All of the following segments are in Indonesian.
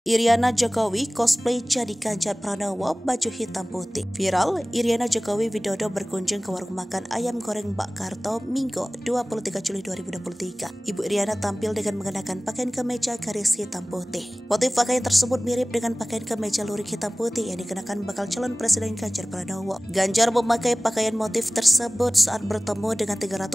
Iriana Jokowi cosplay jadi Ganjar Pranowo baju hitam putih. Viral, Iriana Jokowi Widodo berkunjung ke warung makan ayam goreng Mbak Karto Minggu 23 Juli 2023. Ibu Iriana tampil dengan mengenakan pakaian kemeja garis hitam putih. Motif pakaian tersebut mirip dengan pakaian kemeja lurik hitam putih yang dikenakan bakal calon presiden Ganjar Pranowo. Ganjar memakai pakaian motif tersebut saat bertemu dengan 300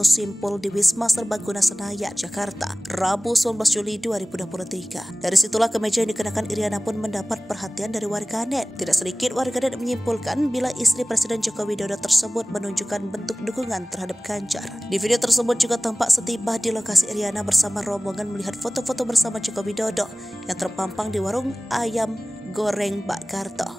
simpul di Wisma Serbaguna Senayan, Jakarta, Rabu 19 Juli 2023. Dari situlah kemeja yang dikenakan Bahkan Iriana pun mendapat perhatian dari warganet. Tidak sedikit warganet menyimpulkan bila istri Presiden Joko Widodo tersebut menunjukkan bentuk dukungan terhadap Ganjar. Di video tersebut juga tampak setiba di lokasi Iriana bersama rombongan melihat foto-foto bersama Joko Widodo yang terpampang di warung ayam goreng Mbak Karto.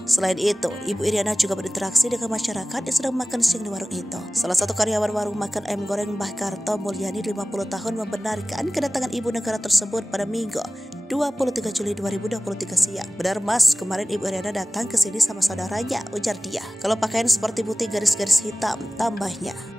Selain itu, Ibu Iriana juga berinteraksi dengan masyarakat yang sedang makan siang di warung itu. Salah satu karyawan warung makan ayam goreng Mbak Karto Mulyani 50 tahun membenarkan kedatangan ibu negara tersebut pada Minggu 23 Juli 2023 siang. Benar mas, kemarin Ibu Iriana datang ke sini sama saudaranya, ujar dia. Kalau pakaian seperti putih garis-garis hitam, tambahnya.